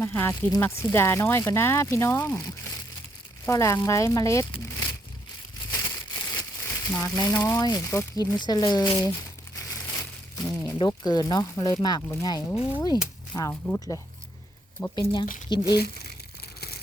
มาหากินมักซิดาน้อยก่อนนะพี่น้องฝรั่งไร้เมล็ดหมากน้อยๆก็กินซะเลยนี่ดกเกินเนาะเลยหมากบ่ใหญ่อุ้ยอ้าวรุดเลยบ่เป็นยังกินเอง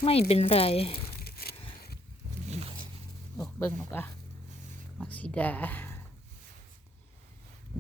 ไม่เป็นไรโอ้เบิ่งนกอะมักซิดา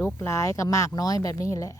ดกหลายกับมากน้อยแบบนี้แหละ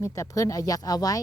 มีแต่เพื่อนอาอยากเอาไว้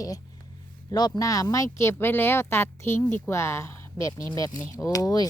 รอบหน้าไม่เก็บไว้แล้วตัดทิ้งดีกว่า แบบนี้แบบนี้ โอ้ย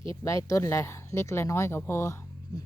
เก็บไว้ต้นละเล็กละน้อยก็พออื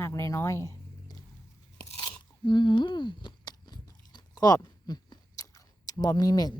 มากน้อยอืมกรอบบอมีเหม็น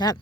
ครับ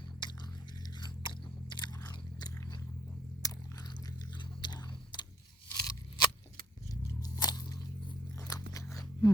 จ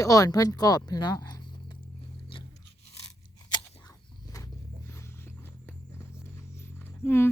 ะอ่อนเพิ่นกรอบพี่น้องอืม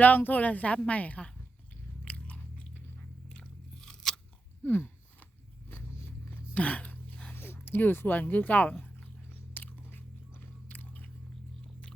ลองโทรศัพท์ใหม่ค่ะอืมอยู่สวนคือเก่า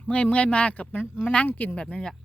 เมื่อยเมื่อยมากกับมันมานั่งกินแบบนี้แหละ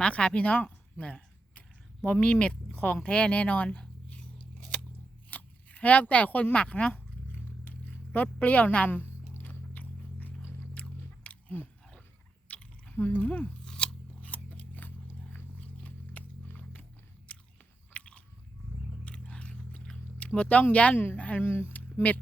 มาค่ะพี่น้องเนี่ยบ่มีเม็ดของแท้แน่นอน แล้วแต่คนหมักเนาะรสเปรี้ยวนำอืมอืมบ่ต้องยันเม็ด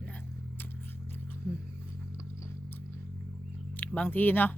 อืม บางทีเนาะ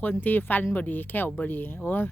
คนที่ฟันบดีแค่วบดีโอ้ย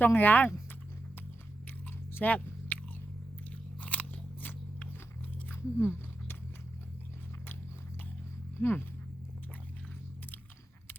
ต้องย้านแซ่บ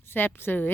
แซ่บเสย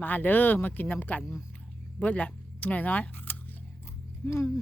มาเด้อมากินน้ำกัน เบิดละหน่อยน้อย อืม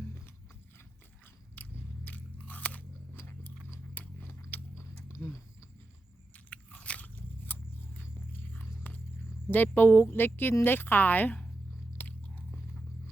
ได้ปลูก ได้กินได้ขาย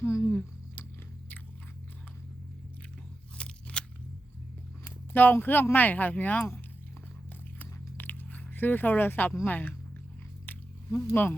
อลองเครื่องใหม่ค่ะพี่น้อง ซื้อโทรศัพท์ใหม่มบัง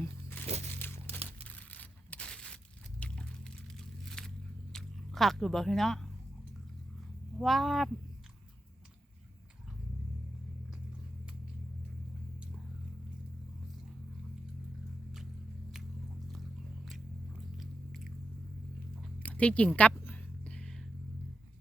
ขักอยู่บ่พี่น้องว้า ที่จริงกับ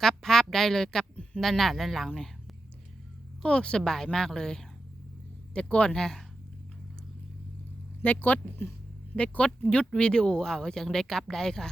กับภาพได้เลยกับด้านหน้าด้านหลังเนี่ยโอ้สบายมากเลย แต่ก่อนฮะ ได้กด ได้กดหยุดวิดีโอเอาจังได้กลับได้ค่ะ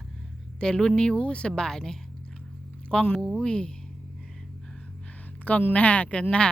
แต่รุ่นนี้อู้สบายเนี่ยกล้องอุ้ยกล้องหน้ากันหน้า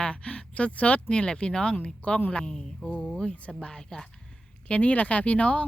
สดๆนี่แหละพี่น้องนี่กล้องหลังนี่โอ้ยสบายค่ะ แค่นี้แหละค่ะพี่น้อง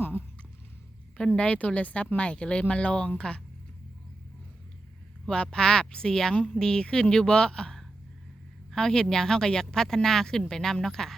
เพิ่นได้โทรศัพท์ใหม่ก็เลยมาลองค่ะ ว่าภาพเสียงดีขึ้นอยู่บ่เฮาเห็นอย่างเฮาก็อยากพัฒนาขึ้นไปนำเนาะค่ะ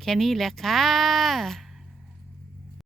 แค่นี้แหละค่ะ